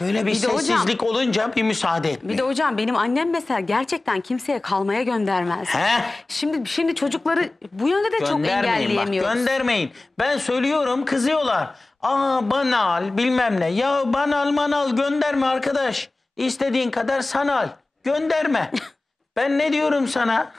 Böyle bir, Bir de hocam- sessizlik olunca bir müsaade Bir etmiyor. de hocam benim annem mesela gerçekten kimseye kalmaya göndermez. He? Şimdi şimdi çocukları bu yönde de çok Göndermeyin bak engelleyemiyoruz. göndermeyin. Ben söylüyorum kızıyorlar. Aa banal bilmem ne. Ya banal manal gönderme arkadaş. İstediğin kadar sanal. Gönderme. ben ne diyorum sana?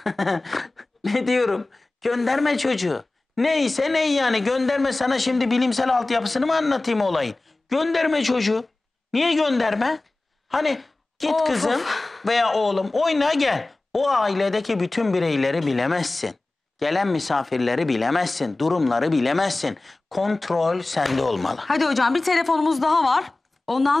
ne diyorum? Gönderme çocuğu. Neyse ne yani gönderme sana şimdi bilimsel altyapısını mı anlatayım olayın? Gönderme çocuğu. Niye gönderme? Hani git Of, kızım veya oğlum oyna gel. O ailedeki bütün bireyleri bilemezsin. Gelen misafirleri bilemezsin. Durumları bilemezsin. Kontrol sende olmalı. Hadi hocam bir telefonumuz daha var. Ondan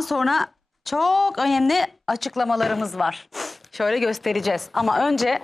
sonra çok önemli açıklamalarımız var. Şöyle göstereceğiz. Ama önce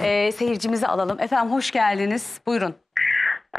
e, seyircimizi alalım. Efendim hoş geldiniz. Buyurun.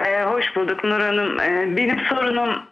Ee, hoş bulduk Nur Hanım. Ee, benim sorunum,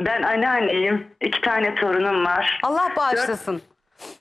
ben anneanneyim. İki tane torunum var. Allah bağışlasın.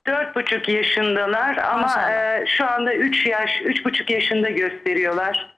Dört buçuk yaşındalar ama e, şu anda üç yaş, üç buçuk yaşında gösteriyorlar.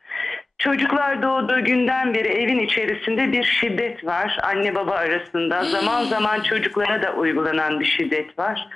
Çocuklar doğduğu günden beri evin içerisinde bir şiddet var anne baba arasında. Zaman zaman çocuklara da uygulanan bir şiddet var.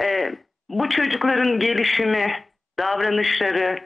Ee, bu çocukların gelişimi, davranışları,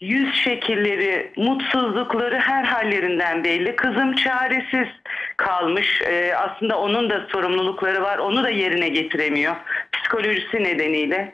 yüz şekilleri, mutsuzlukları her hallerinden belli. Kızım çaresiz kalmış. Ee, aslında onun da sorumlulukları var. Onu da yerine getiremiyor. Psikolojisi nedeniyle.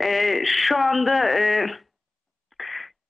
Ee, şu anda e,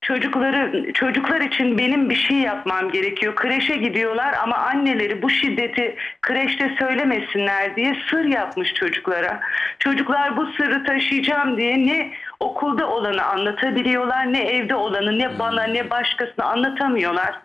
çocukları çocuklar için benim bir şey yapmam gerekiyor. Kreşe gidiyorlar ama anneleri bu şiddeti kreşte söylemesinler diye sır yapmış çocuklara. Çocuklar bu sırrı taşıyacağım diye ne okulda olanı anlatabiliyorlar ne evde olanı ne bana ne başkasına anlatamıyorlar.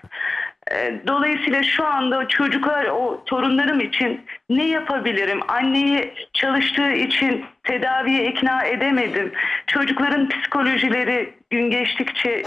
Ee, Dolayısıyla şu anda çocuklar, o torunlarım için ne yapabilirim? Anneyi çalıştığı için tedaviye ikna edemedim. Çocukların psikolojileri gün geçtikçe e,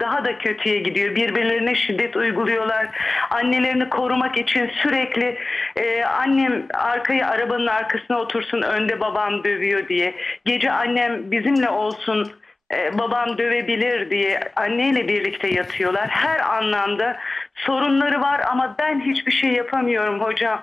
daha da kötüye gidiyor. Birbirlerine şiddet uyguluyorlar. Annelerini korumak için sürekli e, annem arkayı arabanın arkasına otursun önde babam dövüyor diye. Gece annem bizimle olsun e, babam dövebilir diye anneyle birlikte yatıyorlar. Her anlamda sorunları var ama ben hiçbir şey yapamıyorum hocam.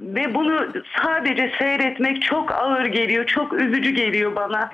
Ve bunu sadece seyretmek çok ağır geliyor, çok üzücü geliyor bana.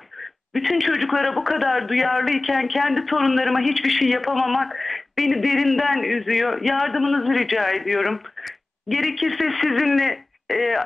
Bütün çocuklara bu kadar duyarlıyken kendi torunlarıma hiçbir şey yapamamak beni derinden üzüyor. Yardımınızı rica ediyorum. Gerekirse sizinle e,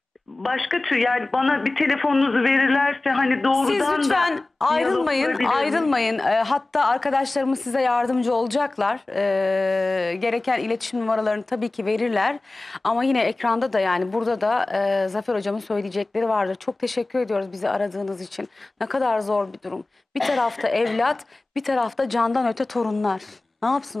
başka tür yani bana bir telefonunuzu verirlerse hani doğrudan Siz lütfen da ayrılmayın, ayrılmayın. Ee, hatta arkadaşlarımız size yardımcı olacaklar. Ee, gereken iletişim numaralarını tabii ki verirler. Ama yine ekranda da yani burada da e, Zafer Hocam'ın söyleyecekleri vardır. Çok teşekkür ediyoruz bizi aradığınız için. Ne kadar zor bir durum. Bir tarafta evlat, bir tarafta candan öte torunlar. Ne yapsın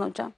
hocam?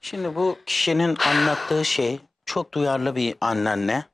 Şimdi bu kişinin anlattığı şey çok duyarlı bir anneanne.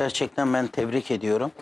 Gerçekten ben tebrik ediyorum.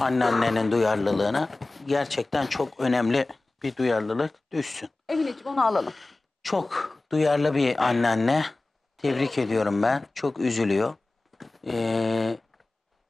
Anneannenin duyarlılığına. Gerçekten çok önemli bir duyarlılık düşsün. Emineciğim onu alalım. Çok duyarlı bir anneanne. Tebrik ediyorum ben. Çok üzülüyor. Ee,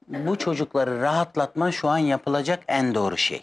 bu çocukları rahatlatma şu an yapılacak en doğru şey.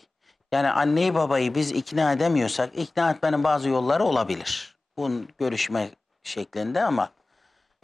Yani anneyi babayı biz ikna edemiyorsak ikna etmenin bazı yolları olabilir. Bunun görüşme şeklinde ama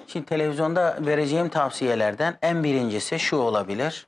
şimdi televizyonda vereceğim tavsiyelerden en birincisi şu olabilir.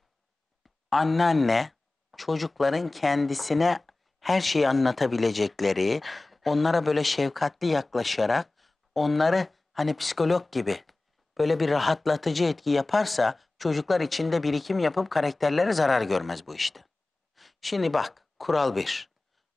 Anneanne çocukların kendisine her şeyi anlatabilecekleri, onlara böyle şefkatli yaklaşarak onları hani psikolog gibi böyle bir rahatlatıcı etki yaparsa çocuklar içinde birikim yapıp karakterleri zarar görmez bu işte. Şimdi bak kural bir.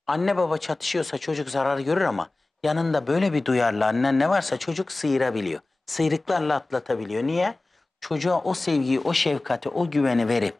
Anne baba çatışıyorsa çocuk zarar görür ama yanında böyle bir duyarlı annen ne varsa çocuk sıyırabiliyor. Sıyrıklarla atlatabiliyor. Niye? Çocuğa o sevgiyi, o şefkati, o güveni verip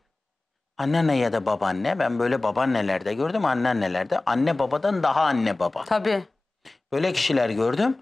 anneanne ya da babaanne ben böyle babaannelerde gördüm anneannelerde anne babadan daha anne baba. Tabii. Böyle kişiler gördüm.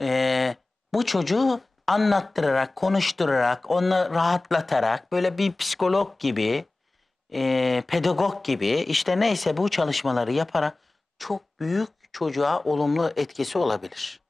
Ee, bu çocuğu anlattırarak, konuşturarak, onu rahatlatarak böyle bir psikolog gibi, e, pedagog gibi işte neyse bu çalışmaları yaparak çok büyük çocuğa olumlu etkisi olabilir.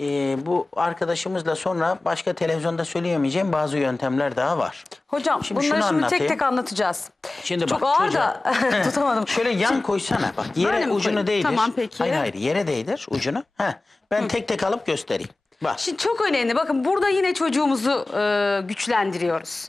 Ee, bu arkadaşımızla sonra başka televizyonda söyleyemeyeceğim bazı yöntemler daha var. Hocam Şimdi bunları şunu şimdi tek anlatayım. tek anlatacağız. Şimdi Çok bak ağır çocuğa- da tutamadım. Şöyle yan koysana bak. Yere Böyle ucunu koyayım? değdir. Tamam, peki. Hayır hayır yere değdir ucunu. Heh. Ben tek tek alıp göstereyim. Bak. Şimdi çok önemli. Bakın burada yine çocuğumuzu e, güçlendiriyoruz.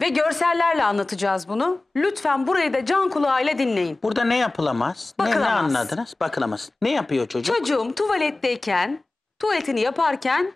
Ve görsellerle anlatacağız bunu. Lütfen burayı da can kulağıyla dinleyin. Burada ne yapılamaz? Ne, ne Bakılamaz. anladınız? Bakılamaz. Ne yapıyor çocuk? Çocuğum tuvaletteyken, tuvaletini yaparken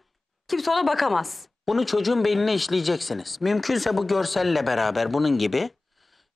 kimse ona bakamaz. Bunu çocuğun beynine işleyeceksiniz. Mümkünse bu görselle beraber bunun gibi.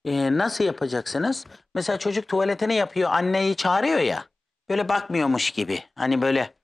Ee, nasıl yapacaksınız? Mesela çocuk tuvaletini yapıyor, anneyi çağırıyor ya. Böyle bakmıyormuş gibi. Hani böyle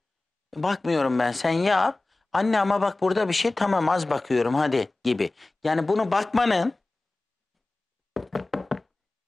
bakmıyorum ben sen yap. Anne ama bak burada bir şey tamam az bakıyorum hadi gibi. Yani bunu bakmanın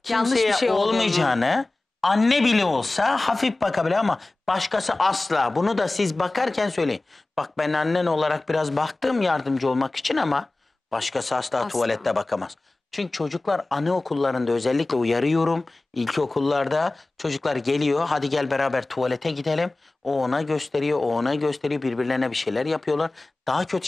Yanlış bir şey olmayacağını anne bile olsa hafif bakabilir ama başkası asla. Bunu da siz bakarken söyleyin. Bak ben annen olarak biraz baktım yardımcı olmak için ama başkası asla, Asla. tuvalette bakamaz. Çünkü çocuklar anaokullarında özellikle uyarıyorum. İlkokullarda çocuklar geliyor. Hadi gel beraber tuvalete gidelim. O ona gösteriyor, o ona gösteriyor. Birbirlerine bir şeyler yapıyorlar. Daha kötü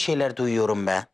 şeyler duyuyorum ben.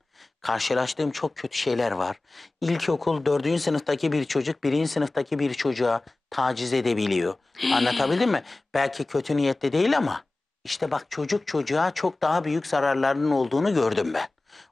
Karşılaştığım çok kötü şeyler var. İlkokul dördüncü sınıftaki bir çocuk birinci sınıftaki bir çocuğa taciz edebiliyor. Anlatabildim mi? Belki kötü niyetli değil ama işte bak çocuk çocuğa çok daha büyük zararlarının olduğunu gördüm ben.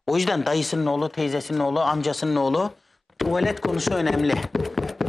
O yüzden dayısının oğlu, teyzesinin oğlu, amcasının oğlu tuvalet konusu önemli.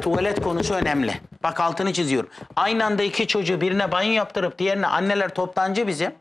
Tuvalet konusu önemli. Bak altını çiziyorum. Aynı anda iki çocuğu birine banyo yaptırıp diğerine anneler toptancı bizim.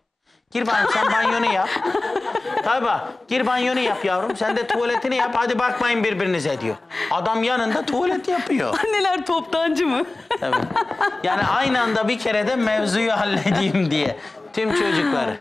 Gir banyo sen banyonu yap. Tabii bak, gir banyonu yap yavrum. Sen de tuvaletini yap. Hadi bakmayın birbirinize diyor. Adam yanında tuvalet yapıyor. Anneler toptancı mı? Tabii. Yani aynı anda bir kere de mevzuyu halledeyim diye. Tüm çocukları.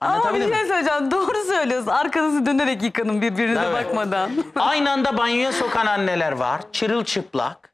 Ama bir Anlatabildim mi? şey söyleyeceğim. Doğru söylüyorsun. Arkanızı dönerek yıkanın birbirinize Evet. bakmadan. Aynı anda banyoya sokan anneler var. Çırılçıplak.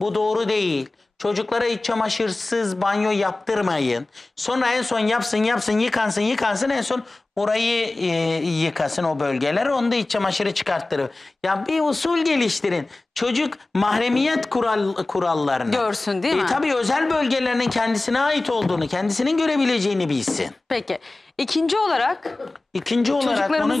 Bu doğru değil. Çocuklara iç çamaşırsız banyo yaptırmayın. Sonra en son yapsın yapsın yıkansın yıkansın en son orayı e, yıkasın o bölgeler. Onu da iç çamaşırı çıkarttırır. Ya bir usul geliştirin. Çocuk mahremiyet kural, kurallarını. Görsün, değil mi? E, tabii özel bölgelerinin kendisine ait olduğunu, kendisinin görebileceğini bilsin. Peki. İkinci olarak İkinci olarak bunu çocuklarımızın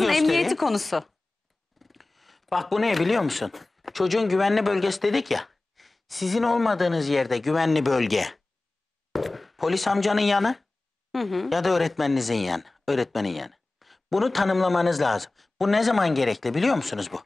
göstereyim. emniyeti konusu. Bak bu ne biliyor musun? Çocuğun güvenli bölgesi dedik ya. Sizin olmadığınız yerde güvenli bölge. Polis amcanın yanı ya da öğretmeninizin yanı. Öğretmenin yanı. Bunu tanımlamanız lazım. Bu ne zaman gerekli biliyor musunuz bu?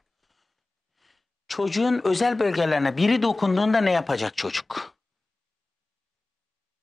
Çocuğun özel bölgelerine biri dokunduğunda ne yapacak çocuk?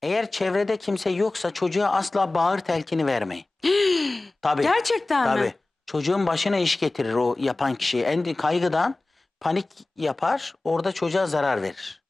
Eğer çevrede kimse yoksa çocuğa asla bağır telkini vermeyin. Tabii. Gerçekten mi? Tabii. Çocuğun başına iş getirir o yapan kişi. En kaygıdan panik yapar, orada çocuğa zarar verir.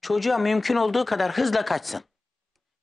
Çocuğa mümkün olduğu kadar hızla kaçsın.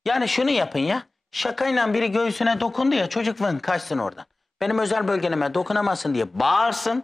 Yani şunu yapın ya. Şakayla biri göğsüne dokundu ya çocuk vın kaçsın oradan. Benim özel bölgenime dokunamazsın diye bağırsın,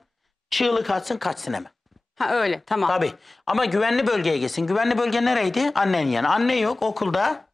çığlık atsın, kaçsın hemen. Ha öyle tamam. Tabii. Ama güvenli bölgeye gitsin. Güvenli bölge nereydi? Annenin yanı. Anne yok okulda.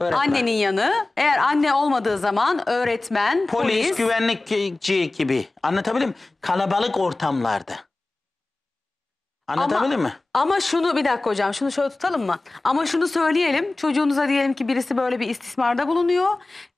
Öğretmen. Annenin yanı. Eğer anne olmadığı zaman öğretmen, polis, polis. güvenlikçi gibi. Anlatabildim mi? Kalabalık ortamlarda. Anlatabildim mi? Ama şunu bir dakika hocam şunu şöyle tutalım mı? Ama şunu söyleyelim çocuğunuza diyelim ki birisi böyle bir istismarda bulunuyor.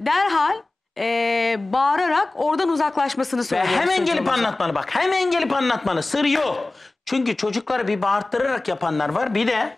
Derhal eee, bağırarak oradan uzaklaşmasını Ve söylüyoruz hemen gelip anlatmalı bak. Hemen gelip anlatmalı. Sır yok. Çünkü çocukları bir bağırttırarak yapanlar var. Bir de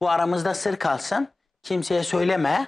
bu aramızda sır kalsın. Kimseye söyleme.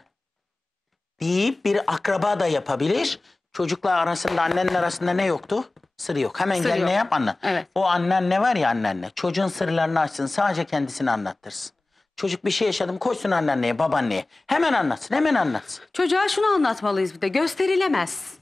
Deyip bir akraba da yapabilir. Çocuklar arasında annenin arasında ne yoktu? Sır yok. Hemen Sır gel yok. ne yap anlat. Evet. O annenle var ya annenle. Çocuğun sırlarını açsın. Sadece kendisini anlattırsın. Çocuk bir şey yaşadım koşsun anneanneye babaanneye. Hemen anlatsın hemen anlatsın. Çocuğa şunu anlatmalıyız bir de gösterilemez.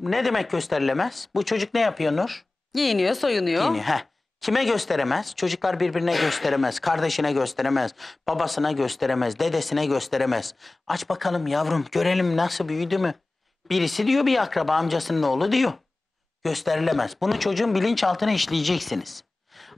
Ne demek gösterilemez? Bu çocuk ne yapıyor Nur? Giyiniyor soyunuyor. Yeni, heh. Kime gösteremez? Çocuklar birbirine gösteremez. Kardeşine gösteremez. Babasına gösteremez. Dedesine gösteremez. Aç bakalım yavrum görelim nasıl büyüdü mü? Birisi diyor bir akraba amcasının oğlu diyor. Gösterilemez. Bunu çocuğun bilinçaltına işleyeceksiniz.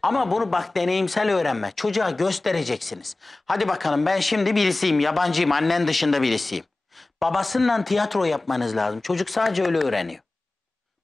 Ama bunu bak deneyimsel öğrenme. Çocuğa göstereceksiniz. Hadi bakalım ben şimdi birisiyim. Yabancıyım. Annen dışında birisiyim. Babasından tiyatro yapmanız lazım. Çocuk sadece öyle öğreniyor.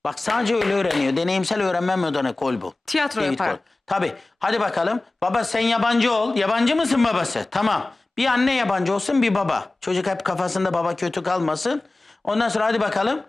Bak sadece öyle öğreniyor. Deneyimsel öğrenme modern ekol bu. Tiyatro David yapar. Cole. Tabii. Hadi bakalım. Baba sen yabancı ol. Yabancı mısın babası? Tamam. Bir anne yabancı olsun bir baba. Çocuk hep kafasında baba kötü kalmasın. Ondan sonra hadi bakalım.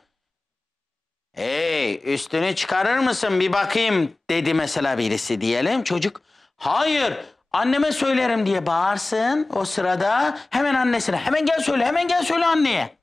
Hey üstünü çıkarır mısın bir bakayım dedi mesela birisi diyelim. Çocuk hayır anneme söylerim diye bağırsın o sırada hemen annesine hemen gel söyle hemen gel söyle anneye.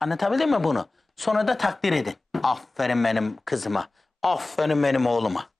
Anlatabildim mi bunu? Sonra da takdir edin. Aferin benim kızıma. Aferin benim oğluma.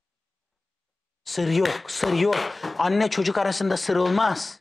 Sır yok, sır yok. Anne çocuk arasında sır olmaz.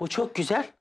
Bu çok güzel.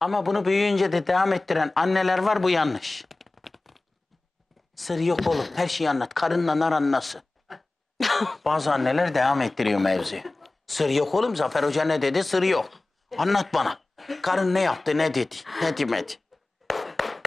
Ama bunu büyüyünce de devam ettiren anneler var bu yanlış. Sır yok oğlum. Her şeyi anlat. Karınla naran nasıl? Bazı anneler devam ettiriyor mevzuyu. Sır yok oğlum. Zafer Hoca ne dedi? Sır yok. Anlat bana. Karın ne yaptı, ne dedi, ne demedi.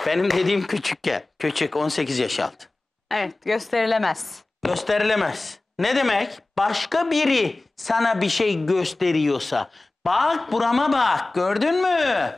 Benim dediğim küçükken. Küçük 18 yaş altı. Evet gösterilemez. Gösterilemez. Ne demek? Başka biri sana bir şey gösteriyorsa. Bak burama bak. Gördün mü?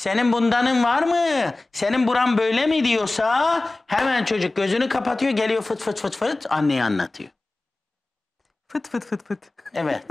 Senin bundanın var mı? Senin buran böyle mi diyorsa hemen çocuk gözünü kapatıyor geliyor fıt fıt fıt fıt anneye anlatıyor. Fıt fıt fıt fıt. Evet.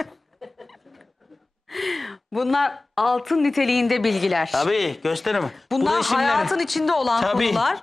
Bunlar altın niteliğinde bilgiler. Tabii gösterim. Bu Bunlar resimleri- hayatın içinde olan Tabii. konular.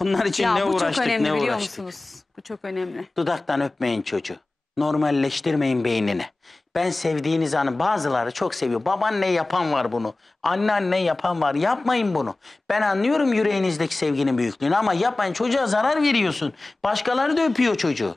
Bunlar için ne bu çok uğraştık önemli ne biliyor uğraştık. musunuz? Bu çok önemli. Dudaktan öpmeyin çocuğu. Normalleştirmeyin beynini. Ben sevdiğiniz anı bazıları çok seviyor. Babaanne yapan var bunu. Anneanne yapan var. Yapmayın bunu. Ben anlıyorum yüreğinizdeki sevginin büyüklüğünü ama yapmayın. Çocuğa zarar veriyorsun. Başkaları da öpüyor çocuğu.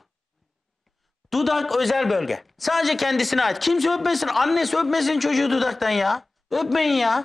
Dudak özel bölge. Sadece kendisine ait. Kimse öpmesin. Annesi öpmesin çocuğu dudaktan ya. Öpmeyin ya.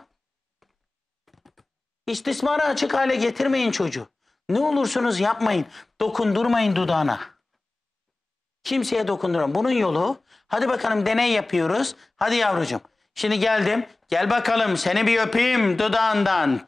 İstismara açık hale getirmeyin çocuğu. Ne olursunuz yapmayın. Dokundurmayın dudağına. Kimseye dokundurmayın. Bunun yolu hadi bakalım deney yapıyoruz. Hadi yavrucuğum. Şimdi geldim. Gel bakalım seni bir öpeyim dudağından.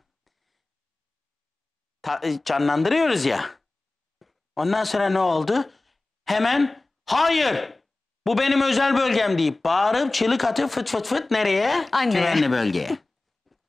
Ta- canlandırıyoruz ya. Ondan sonra ne oldu? Hemen hayır bu benim özel bölgem deyip bağırıp çığlık atıp fıt fıt fıt nereye? Anneye. Güvenli bölgeye.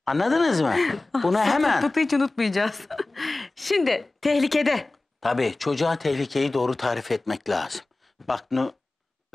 Anladınız mı? Bunu hemen. Fıtı hiç unutmayacağız. Şimdi tehlikede. Tabii çocuğa tehlikeyi doğru tarif etmek lazım. Bak nu,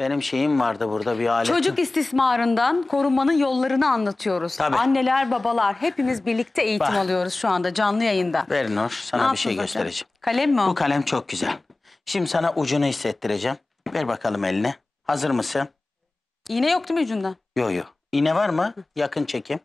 benim şeyim vardı burada bir alet. Çocuk istismarından korunmanın yollarını anlatıyoruz. Tabii. Anneler, babalar hepimiz birlikte eğitim Bak. alıyoruz şu anda canlı yayında. Ver Nur sana Ne bir şey hocam? göstereceğim. Kalem mi o? Bu kalem çok güzel. Şimdi sana ucunu hissettireceğim. Ver bakalım eline. Hazır mısın? İğne yok değil mi ucunda? Yo yo. İğne var mı? Yakın çekim.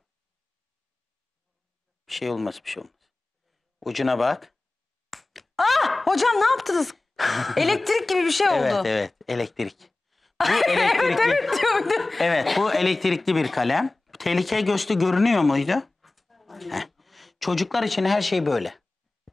Bir şey olmaz bir şey olmaz. Ucuna bak. Hocam ne yaptınız? Elektrik gibi bir şey oldu. Evet evet elektrik. Bu elektrikli. evet, Dövdü. bu elektrikli bir kalem. Tehlike göstü görünüyor muydu? Heh. Çocuklar için her şey böyle.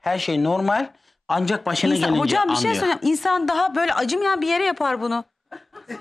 Her şey normal ancak başına İnsan, gelince hocam bir şey anlıyor. söyleyeyim. İnsan daha böyle acımayan bir yere yapar bunu.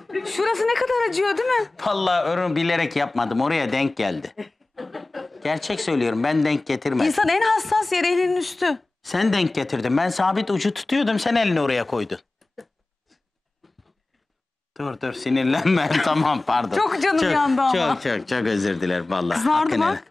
Şurası ne kadar acıyor değil mi? Vallahi örün bilerek yapmadım. Oraya denk geldi. Gerçek söylüyorum. Ben denk getirmedim. İnsan en hassas yer elinin üstü. Sen denk getirdin. Ben sabit ucu tutuyordum. Sen elini oraya koydun. Dur dur sinirlenme. tamam pardon. Çok canım yandı ama. Çok çok çok özür dilerim vallahi. Kızardı Hakkını bak.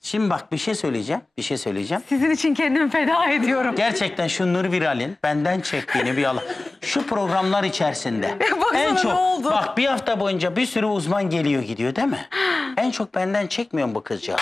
Şimdi bak bir şey söyleyeceğim. Bir şey söyleyeceğim. Sizin için kendimi feda ediyorum. Gerçekten şu Nur Viral'in benden çektiğini bir Allah. Şu programlar içerisinde. Baksana en ne çok, oldu? Bak bir hafta boyunca bir sürü uzman geliyor gidiyor değil mi? en çok benden çekmiyor bu kızcağız.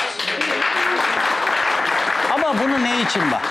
Ama bunu ne için bak?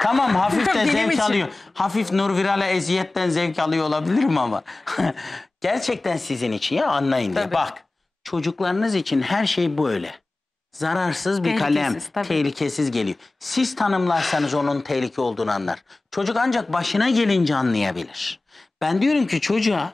Tamam hafif de Benim zevk için. alıyor. Hafif Nur Viral'e eziyetten zevk alıyor olabilirim ama. Gerçekten sizin için ya anlayın diye. Tabii. Bak çocuklarınız için her şey böyle. Zararsız bir kalem, Tehlikesiz, tabii. tehlikesiz geliyor. Siz tanımlarsanız onun tehlike olduğunu anlar. Çocuk ancak başına gelince anlayabilir. Ben diyorum ki çocuğa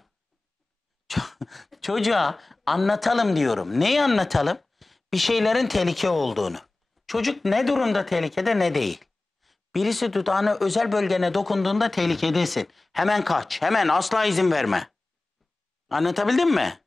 ço- çocuğa anlatalım diyorum. Neyi anlatalım? Bir şeylerin tehlike olduğunu. Çocuk ne durumda tehlikede ne değil. Birisi dudağına özel bölgene dokunduğunda tehlikedesin. Hemen kaç. Hemen asla izin verme. Anlatabildim mi?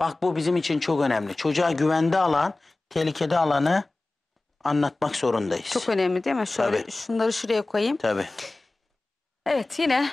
Bak bu bizim için çok önemli. Çocuğa güvende alan, tehlikede alanı anlatmak zorundayız. Çok önemli değil mi? Şöyle Tabii. şunları şuraya koyayım. Tabii. Evet yine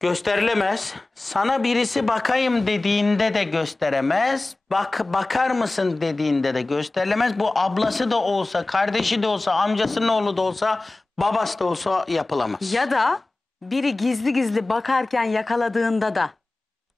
Gösterilemez. Sana birisi bakayım dediğinde de gösteremez. Bak bakar mısın dediğinde de gösterilemez. Bu ablası da olsa, kardeşi de olsa, amcasının oğlu da olsa, babası da olsa yapılamaz. ya da biri gizli gizli bakarken yakaladığında da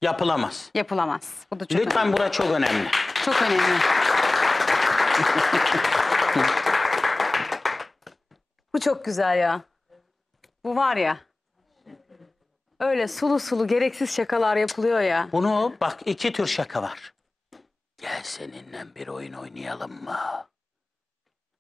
Yapılamaz. yapılamaz. Bu da çok Lütfen önemli. bura çok önemli. Çok önemli. Bu çok güzel ya. Bu var ya. Öyle sulu sulu gereksiz şakalar yapılıyor ya. Bunu bak iki tür şaka var. Gel seninle bir oyun oynayalım mı?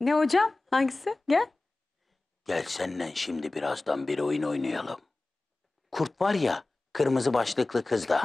Ne hocam? Hangisi? Gel. Gel seninle şimdi birazdan bir oyun oynayalım. Kurt var ya, kırmızı başlıklı kız da.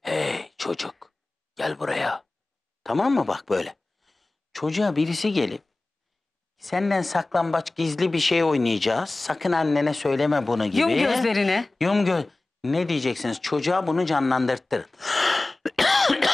hey çocuk, gel buraya. Tamam mı bak böyle. Çocuğa birisi gelip senden saklambaç gizli bir şey oynayacağız. Sakın annene söyleme bunu gibi. Yum gözlerini. Yum göz. Ne diyeceksiniz? Çocuğa bunu canlandırttırın.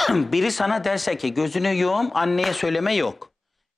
Biri sana derse ki gözünü yum anneye söyleme yok.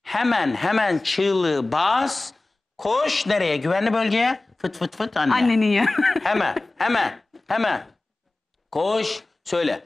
Hemen hemen çığlığı bas. Koş nereye? Güvenli bölgeye. Fıt fıt fıt anne. Annenin ya. Hemen hemen hemen. Koş söyle.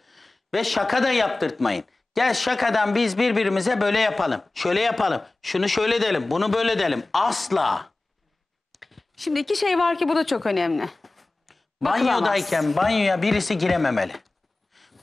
Ve şaka da yaptırtmayın. Gel şakadan biz birbirimize böyle yapalım. Şöyle yapalım. Şunu şöyle edelim. Bunu böyle edelim. Asla. Şimdi iki şey var ki bu da çok önemli. Bakılamaz. Banyodayken banyoya birisi girememeli.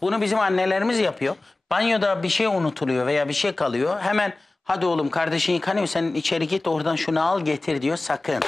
Bunu bizim annelerimiz yapıyor. Banyoda bir şey unutuluyor veya bir şey kalıyor. Hemen hadi oğlum kardeşin yıkanıyor sen içeri git oradan şunu al getir diyor. Sakın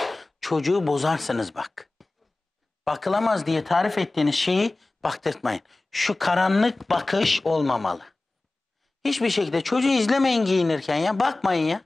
çocuğu bozarsınız bak. Bakılamaz diye tarif ettiğiniz şeyi baktırtmayın. Şu karanlık bakış olmamalı. Hiçbir şekilde çocuğu izlemeyin giyinirken ya bakmayın ya.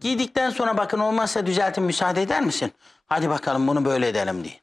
Giydikten sonra bakın olmazsa düzeltin müsaade eder misin? Hadi bakalım bunu böyle edelim diye.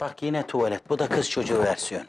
Bak yine tuvalet. Bu da kız çocuğu versiyonu.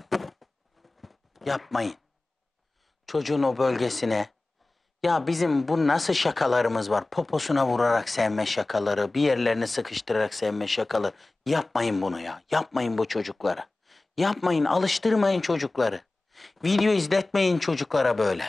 Yapmayın. Çocuğun o bölgesine. Ya bizim bu nasıl şakalarımız var? Poposuna vurarak sevme şakaları, bir yerlerini sıkıştırarak sevme şakaları. Yapmayın bunu ya. Yapmayın bu çocuklara. Yapmayın, alıştırmayın çocukları. Video izletmeyin çocuklara böyle.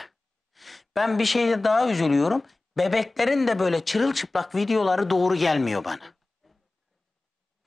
Ben bir şeyde daha üzülüyorum. Bebeklerin de böyle çırılçıplak videoları doğru gelmiyor bana.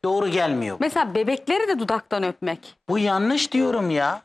Doğru gelmiyor. Mesela bebekleri de dudaktan öpmek. Bu yanlış diyorum ya.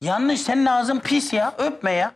Yanlış. Senin ağzın pis ya. Öpme ya.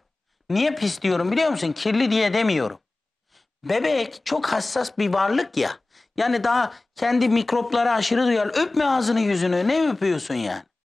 Niye pis diyorum biliyor musun? Kirli diye demiyorum. Bebek çok hassas bir varlık ya. Yani daha kendi mikroplara aşırı duyar. Öpme ağzını yüzünü. Ne öpüyorsun yani?